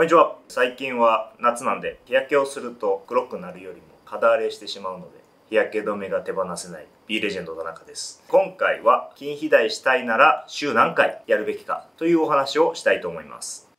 こんにちは。最近は夏なんで日焼けをすると黒くなるよりも肌荒れしてしまうので日焼け止めが手放せない B レジェンド田中です。今回は筋肥大したいなら週何回やるべきかというお話をしたいと思います。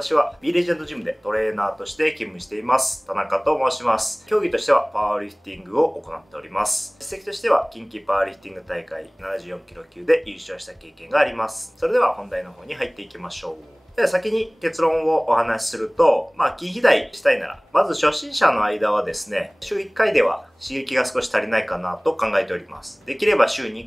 私は B レジェンドジムでトレーナーとして勤務しています。田中と申します。競技としてはパワーリフティングを行っております。実績としては近畿パワーリフティング大会74キロ級で優勝した経験があります。それでは本題の方に入っていきましょう。で先に結論をお話しすると、まあ、筋肥大したいなら、まず初心者の間はですね、週1回では刺激が少し足りないかなと考えております。できれば週2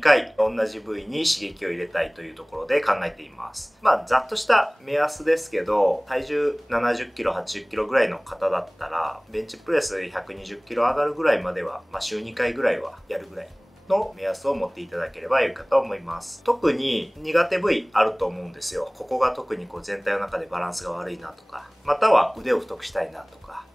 回同じ部位に刺激を入れたいというところで考えています。まあ、ざっとした目安ですけど、体重70キロ、80キロぐらいの方だったら、ベンチプレス120キロ上がるぐらいまでは、まあ、週2回ぐらいはやるぐらいの目安を持っていただければいいかと思います。特に苦手部位あると思うんですよ。ここが特にこう全体の中でバランスが悪いなとかまたは腕を太くしたいなとか。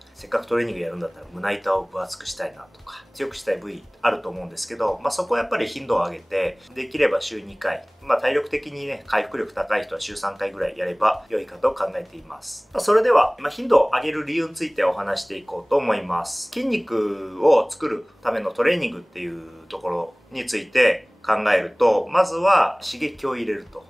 せっかくトレーニングやるんだったら胸板を分厚くしたいなとか強くしたい部位あると思うんですけど、まあ、そこはやっぱり頻度を上げてできれば週2回、まあ、体力的にね回復力高い人は週3回ぐらいやれば良いかと考えています、ま、それでは、ま頻度を上げる理由についてお話していこうと思います。筋肉を作るためのトレーニングっていうところについて考えるとまずは刺激を入れると。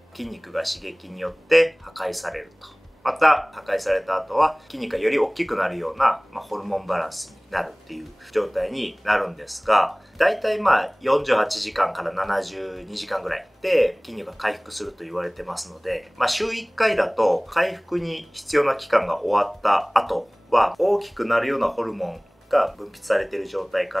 筋肉が刺激によって破壊されると。また破壊された後は筋肉がより大きくなるような、まあ、ホルモンバランスになるっていう状態になるんですが大体まあ48時間から72時間ぐらいで筋肉が回復すると言われてますので、まあ、週1回だと回復に必要な期間が終わった後は大きくなるようなホルモンが分泌されている状態か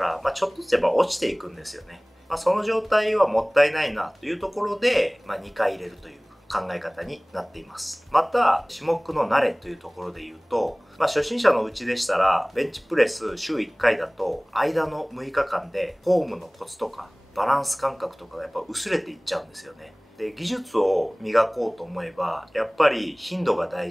ら、まあ、ちょっとずつやっぱ落ちていくんですよね。まあ、その状態はもったいないなというところで、ま、2回入れるという考え方になっていますまた種目の慣れというところで言うと、まあ、初心者のうちでしたらベンチプレス週1回だと間の6日間でフォームのコツとかバランス感覚とかがやっぱ薄れていっちゃうんですよねで技術を磨こうと思えばやっぱり頻度が大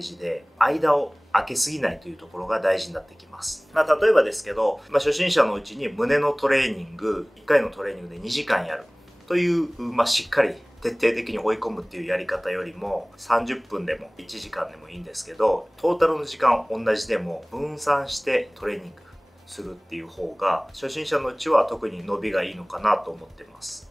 事で間を開けすぎないというところが大事になってきます。まあ、例えばですけど、まあ、初心者のうちに胸のトレーニング、1回のトレーニングで2時間やるという、まあ、しっかり徹底的に追い込むっていうやり方よりも30分でも1時間でもいいんですけどトータルの時間同じでも分散してトレーニングするっていう方が初心者のうちは特に伸びがいいのかなと思ってます。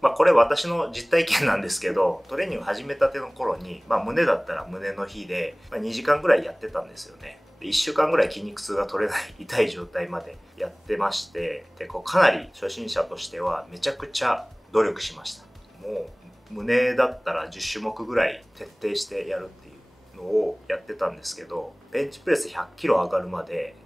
まあこれ私の実体験なんですけどトレーニング始めたての頃に、まあ、胸だったら胸の日で、ま2時間ぐらいやってたんですよね。1週間ぐらい筋肉痛が取れない痛い状態まで やってましてでこうかなり初心者としてはめちゃくちゃ努力しましたもう胸だったら10種目ぐらい徹底してやるっていうのをやってたんですけどベンチプレス100キロ上がるまで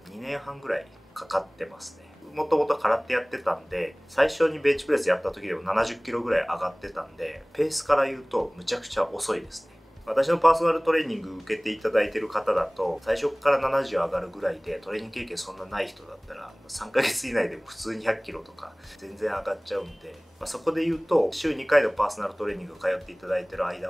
2年半ぐらいかかってますね。もともと空手やってたんで最初にベンチプレスやった時でも70キロぐらい上がってたんでペースから言うとむちゃくちゃ遅いですね。私のパーソナルトレーニング受けていただいてる方だと最初から70上がるぐらいでトレーニング経験そんなない人だったら3ヶ月以内でも普通に100キロとか全然上がっちゃうんで、まあ、そこで言うと週2回のパーソナルトレーニング通っていただいてる間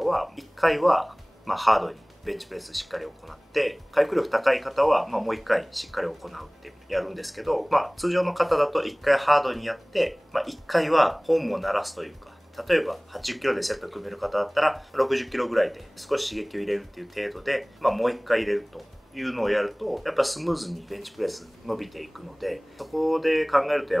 は1回はまハードにベンチプレスしっかり行って回復力高い方はまもう1回しっかり行うってやるんですけど、まあ、通常の方だと1回ハードにやって、まあ、1回はホームを鳴らすというか例えば80キロでセット組める方だったら60キロぐらいで少し刺激を入れるっていう程度で、まあ、もう1回入れるというのをやるとやっぱスムーズにベンチプレス伸びていくのでそこで考えるとや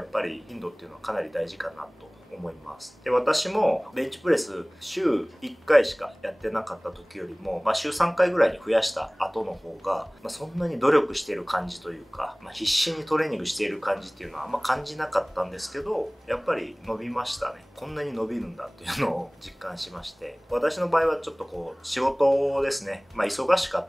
っぱり頻度っていうのはかなり大事かなと思います。で私もベンチプレス週1回しかやってなかった時よりも、まあ、週3回ぐらいに増やした後の方が、まあ、そんなに努力してる感じというか、まあ、必死にトレーニングしている感じっていうのはあんま感じなかったんですけどやっぱり伸びましたね。こんなに伸びるんだっていうのを実感しまして。私の場合はちょっとこう仕事ですね、ま、忙しかっ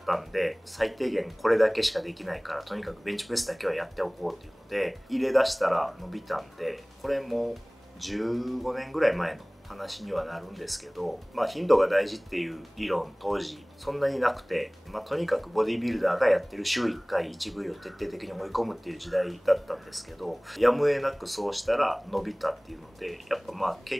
たんで最低限これだけしかできないからとにかくベンチプレスだけはやっておこうっていうので入れ出したら伸びたんでこれも15年ぐらい前の話にはなるんですけど、まあ、頻度が大事っていう理論当時そんなになくて、まあ、とにかくボディビルダーがやってる週1回1部位を徹底的に追い込むっていう時代だったんですけどやむを得なくそうしたら伸びたっていうのでやっぱまあ経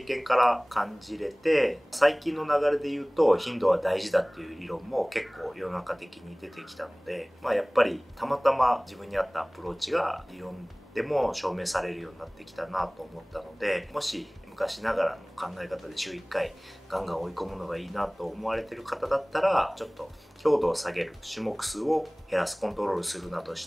験から感じれて最近の流れで言うと頻度は大事だっていう理論も結構世の中的に出てきたので、まあ、やっぱりたまたま自分に合ったアプローチが理論でも証明されるようになってきたなと思ったのでもし昔ながらの考え方で週1回ガンガン追い込むのがいいなと思われてる方だったらちょっと強度を下げる種目数を減らすコントロールするなどし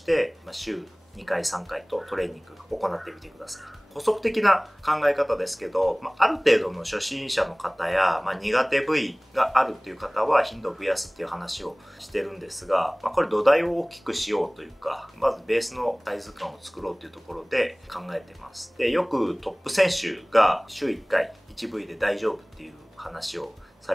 て、まあ、週2回3回とトレーニングを行ってみてください。補足的な考え方ですけど、まあ、る程度の初心者の方や、まあ、苦手部位があるっていう方は頻度を増やすっていう話をしてるんですが、まあ、これ土台を大きくしようというかまずベースのサイズ感を作ろうというところで考えてます。でよくトップ選手が週1回1部位で大丈夫っていう話をさ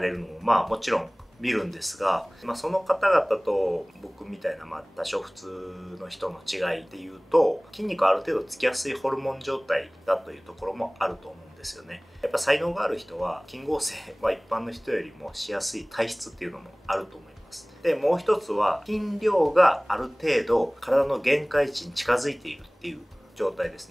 れるのもまあもちろん見るんですが、まあ、その方々と僕みたいな、まあ、多少普通の人の違いでいうと筋肉ある程度つきやすいホルモン状態だというところもあると思うんですよね。やっぱ才能がある人は筋合成は一般の人よりもしやすい体質っていうのもあると思います。でもう一つは筋量がある程度体の限界値に近づいているっていう状態です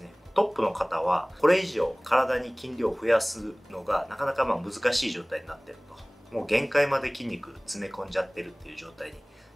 ね。トップの方はこれ以上体に筋量を増やすのがなかなかまあ難しい状態になってると。もう限界まで筋肉詰め込んじゃってるっていう状態に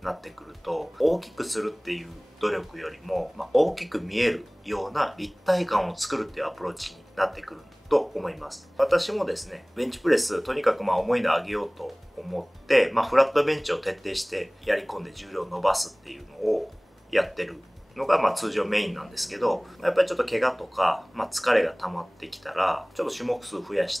なってくると大きくするっていう努力よりも、まあ、大きく見えるような立体感を作るっていうアプローチになってくると思います。私もですねベンチプレスとにかくまあ重いの上げようと思って、まあ、フラットベンチを徹底してやり込んで重量を伸ばすっていうのをやってるのがまあ通常メインなんですけどやっぱりちょっと怪我とか、まあ、疲れが溜まってきたらちょっと種目数増やし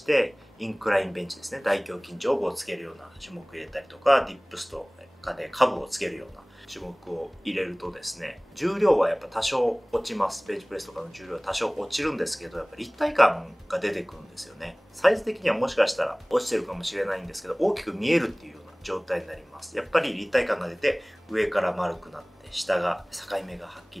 てインクラインベンチですね。大胸筋上部をつけるような種目入れたりとかディップスとかで下部をつけるような種目を入れるとですね重量はやっぱ多少落ちます。ベンチプレスとかの重量は多少落ちるんですけどやっぱ立体感が出てくるんですよね。サイズ的にはもしかしたら落ちてるかもしれないんですけど大きく見えるっていうような状態になります。やっぱり立体感が出て上から丸くなって下が境目がはっき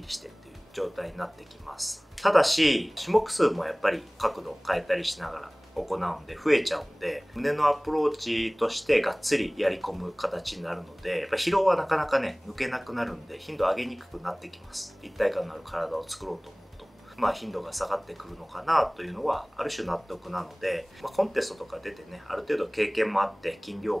りしてっていう状態になってきます。ただし種目数もやっぱり角度を変えたりしながら行うんで増えちゃうんで胸のアプローチとしてがっつりやり込む形になるのでやっぱ疲労はなかなかね抜けなくなるんで頻度上げにくくなってきます。立体感のある体を作ろうと思うと。まあ頻度が下がってくるのかなというのはある種納得なので、まあ、コンテストとか出てねある程度経験もあって筋量を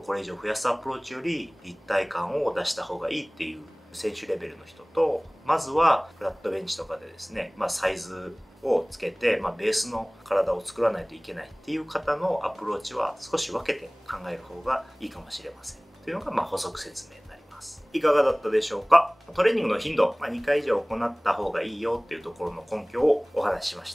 これ以上増やすアプローチより立体感を出した方がいいっていう選手レベルの人とまずはフラットベンチとかでですね、まあ、サイズをつけて、まあ、ベースの体を作らないといけないっていう方のアプローチは少し分けて考える方がいいかもしれません。というのがま補足説明になります。いかがだったでしょうか？トレーニングの頻度、まあ、2回以上行った方がいいよっていうところの根拠をお話ししまし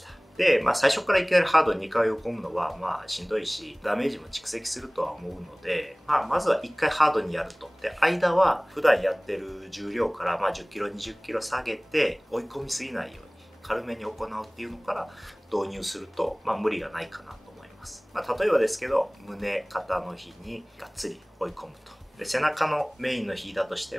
た。で、まあ、最初からいきなりハード2回を込むのは、まあ、しんどいし、ダメージも蓄積するとは思うので、まあ、まずは1回ハードにやると。で、間は普段やってる重量から、ま、10キロ、20キロ下げて、追い込みすぎないように、軽めに行うっていうのから導入すると、まあ、無理がないかなと思います。まあ、例えばですけど、胸、肩の日にがっつり追い込むと。で背中のメインの日だとして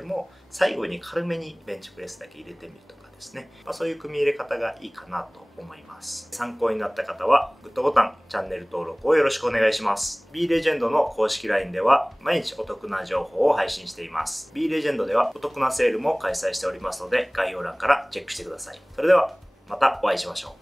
も最後に軽めにベンチプレスだけ入れてみるとですね、まあ、そういう組み入れ方がいいかなと思います。参考になった方はグッドボタンチャンネル登録をよろしくお願いします。B レジェンドの公式 LINE では毎日お得な情報を配信しています。B レジェンドではお得なセールも開催しておりますので概要欄からチェックしてください。それではまたお会いしましょう。